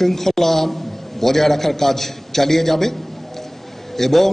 শৃঙ্খলা বজায় রাখার কাজ চালিয়ে যাবে এবং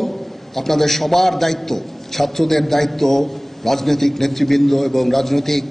আপনাদের সবার দায়িত্ব, ছাত্রদের দায়িত্ব, রাজনৈতিক নেতৃবৃন্দ এবং রাজনৈতিক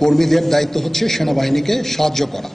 কর্মীদের দায়িত্ব হচ্ছে সেনাবাহিনীকে সাহায্য করা।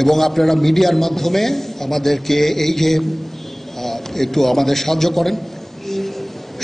এবং আপনারা মিডিয়ার মাধ্যমে আমাদেরকে এই যে একটু আমাদের সাহায্য করেন।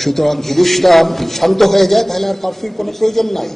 সুতরাং জিনিসটা শান্ত হয়ে যায়, তাহলে আর কারফিউর কোনো প্রয়োজন নাই।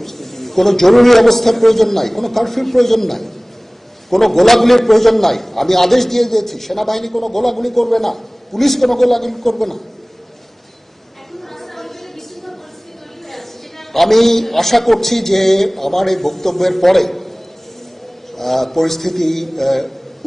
কোনো জরুরি অবস্থার প্রয়োজন নাই, কোনো কারফিউর প্রয়োজন নাই। কোনো গোলাগুলির প্রয়োজন নাই। আমি আদেশ দিয়ে দিয়েছি, সেনাবাহিনী কোনো গোলাগুলি করবে না, পুলিশ কোনো গোলাগুলি করবে না। আমি আশা করছি যে আমার এই বক্তব্যের পরে পরিস্থিতি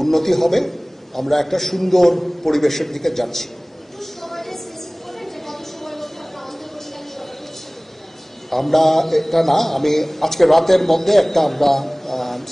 উন্নতি হবে। আমরা একটা সুন্দর পরিবেশের দিকে যাচ্ছি। আমরা এটা না, আমি আজকে রাতের মধ্যে একটা আমরা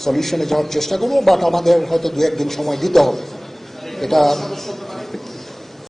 সলিউশনে যাওয়ার চেষ্টা করব বাট আমাদের হয়তো দু একদিন সময় দিতে হবে। এটা